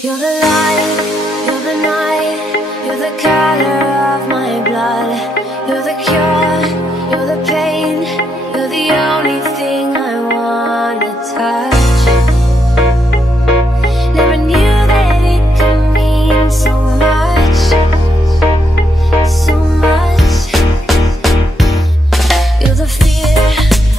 You're the light, you're the night, you're the color.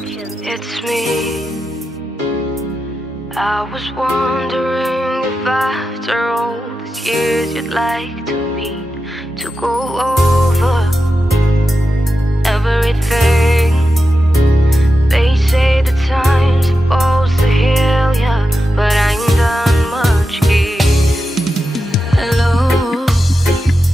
production.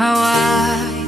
how I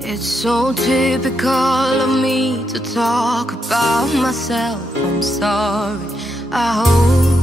It's so typical of me to talk about myself. I'm sorry, I hope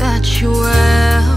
that you're well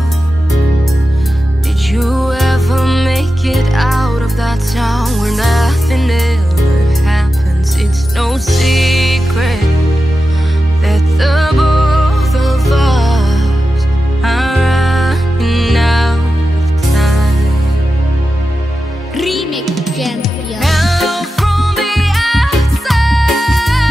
Did you ever make it out of that town where nothing ever happens? It's no secret.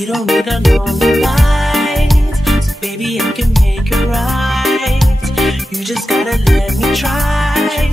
You don't need a normal light. So baby, I can make it right. You just gotta let me try.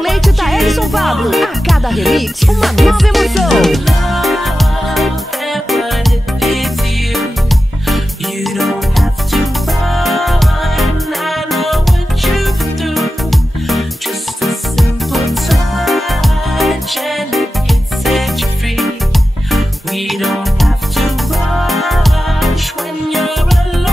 Leite da tá, Edson Pablo. A cada remix, uma nova emoção.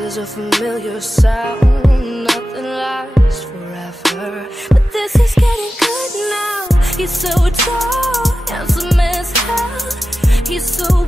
is a familiar sound. Nothing lasts forever. But this is getting good now. He's so tall, handsome as hell. He's so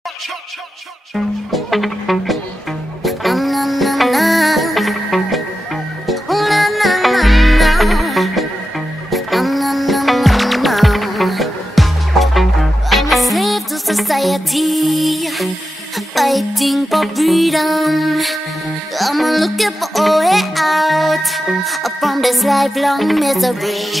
lifelong misery.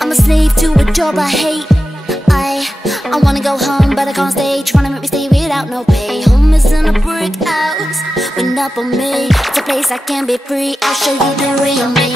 I'm a slave to a job I hate. I I wanna go home, but I can't stay. Trying to make me stay without no pay. Home is in a brick house, but not for me. It's a place I can be free. I'll show you the real me.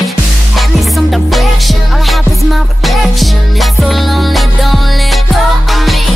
I need some direction. All I have is my reflection. It's so lonely, don't let go of me.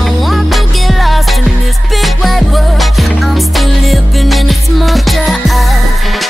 I want to get lost in this big wide world. I'm still living in a small town.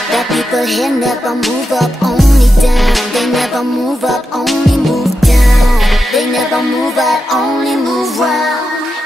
People here never move up, only down. They never move up, only move down. They never move up, only move round.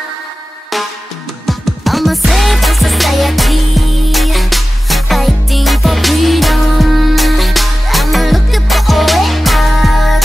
I'm a slave to society, fighting for freedom. I'm looking for a way out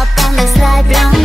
upon this lifelong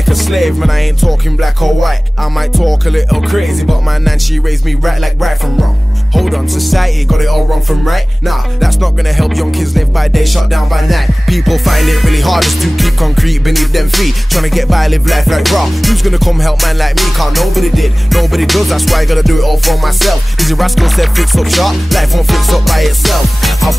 like a slave, man. I ain't talking black or white. I might talk a little crazy, but my nan she raised me right like right from wrong. Hold on, society got it all wrong from right. Nah, that's not gonna help young kids live by day, shut down by night. People find it really hard just to keep concrete beneath them feet. Trying to get by, live life like raw. Who's gonna come help man like me? Can't nobody did, nobody does. That's why I gotta do it all for myself. Dizzee Rascal said fix up sharp, life won't fix up by itself. I've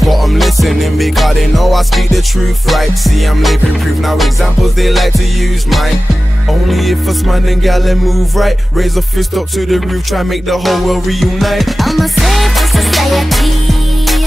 got 'em listening because they know I speak the truth, right? See, I'm living proof now. Examples they like to use mine. Only if us man and gal and move right. Raise a fist up to the roof, try make the whole world reunite. I'm a slave to society,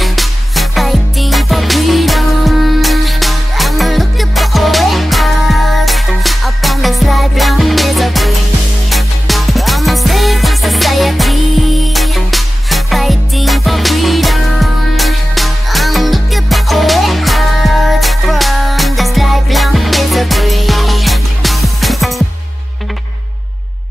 fighting for freedom.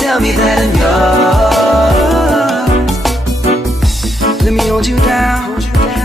Tell me that I'm yours. Let me hold you down,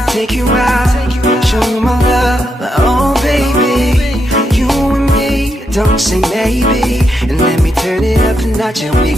take you out, show you my love. Oh, baby, you and me, don't say maybe. And let me turn it up a notch and we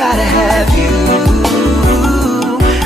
gotta have you.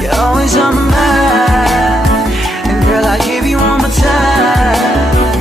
You're always on my mind, and girl, I give you all my time.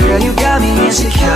Girl, you got me insecure.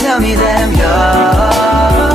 Tell me that I'm yours.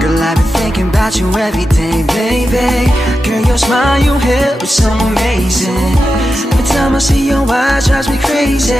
Girl, I've been thinking about you every day, baby. Girl, your smile, you help, it's so amazing. Every time I see your eyes, drives me crazy.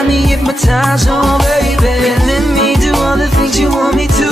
Got me hypnotized, oh baby. Girl, let me do all the things you want me to.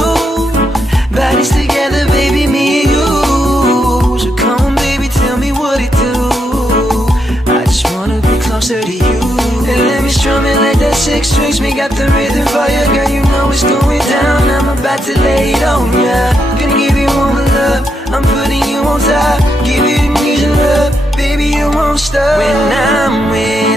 Bodies together, baby, me and you. So come on, baby, tell me what it do. I just wanna be closer to you. And let me strum it like that six strings. We got the rhythm for you, girl. You know it's going down. I'm about to lay it on ya. Gonna give you all my love. I'm putting you on top. Give you the music love, baby. You won't stop. When I'm with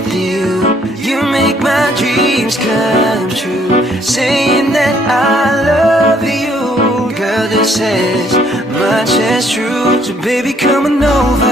Saying that I love you, girl. This is much as true. So baby, come on over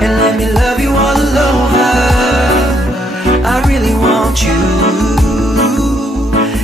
and let me love you all over. I really want you,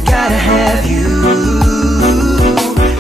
gotta have you.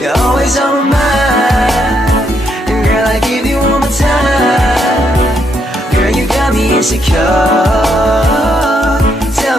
You're always on my mind, and girl, I give you all my time. Girl, you got me insecure. Tell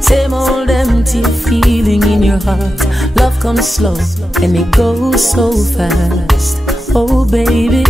Same old empty feeling in your heart. Love comes slow and it goes so fast. Oh, baby.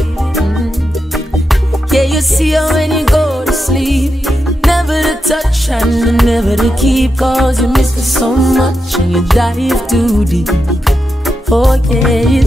Yeah, you see her when you go to sleep. Never to touch and never to keep. Cause you miss her so much and you dive too deep. Oh, you.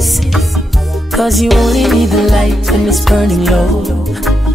Cause you only need the light when it's burning low.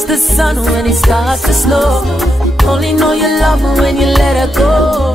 Miss the sun when it starts to snow. Only know you love her when you let her go.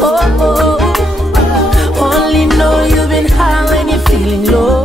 Oh, oh. Only know you've been high when you're feeling low.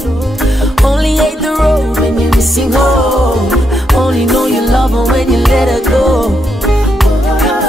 Only hate the road when you're missing home. Only know you love her when you let her go.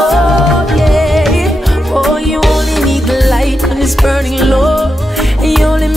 Oh yeah. Oh, you only need the light when it's burning low.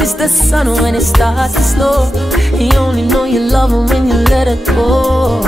Miss the sun when it starts to snow. You only know you love her when you let her go.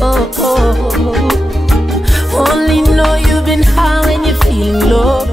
Oh, oh, oh. Only know you've been high when you're feeling low.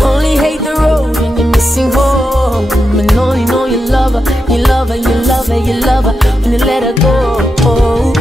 Only hate the road when you're missing home. And only know you love her, you love her, you love her, you love her when you let her go. Oh.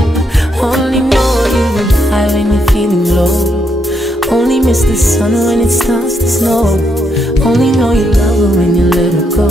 Only know you've been high when you're feeling low. Only miss the sun when it starts to snow. Only know you love her when you let her go.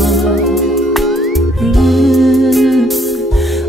Mm.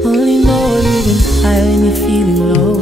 Only know you've been high when you're feeling low.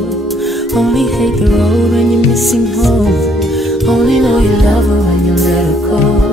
Only hate the road when you're missing home. Only know you love her when you let her go.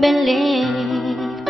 believe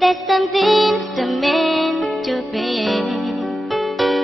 that something's the meant to be,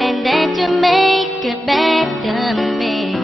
and that you make a better me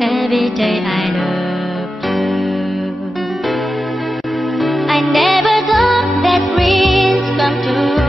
every day I love you. I never thought that dreams come true.